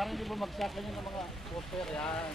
Parang di bumagsak ganyan ng mga poster. Yan.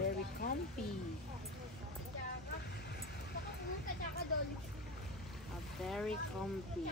Very comfy. A very comfy.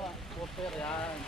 Poster. Yan.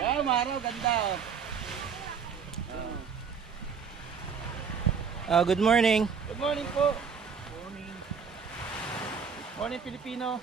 Yeah, Maro, ganda. oh. Uh, good morning. Good morning po. Morning. Pilipino.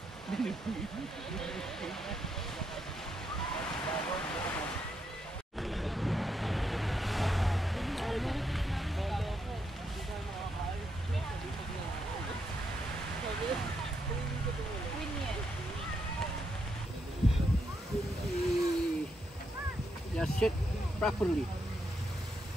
Just sit properly.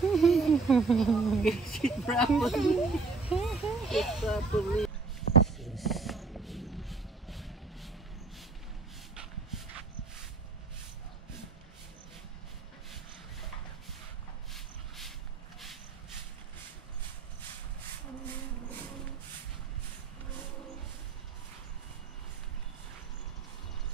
sit properly. Sit properly.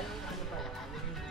Okay.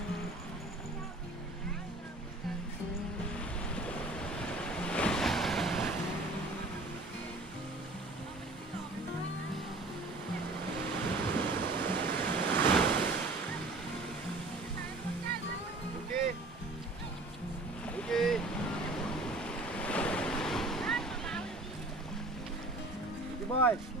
は。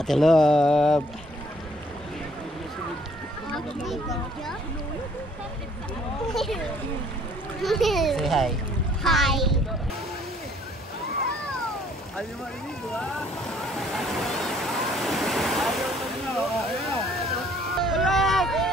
bà thì nó hay hay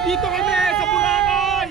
Dito kami sa Boracay!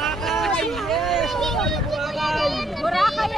Boracay! Boracay! Boracay! Boracay!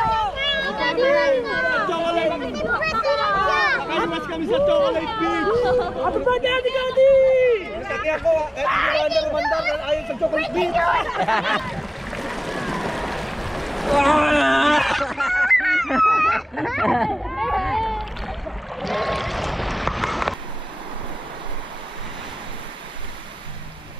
Boracay! Boracay! kami satu oleh Beach. Apa saja diganti? Kaki aku, eh, di Rwanda, dan ayam sejok.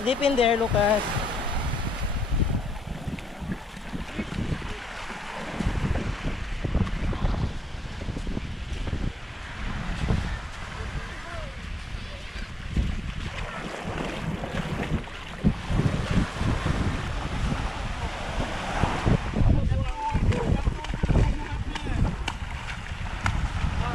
Sleep in there, Lucas.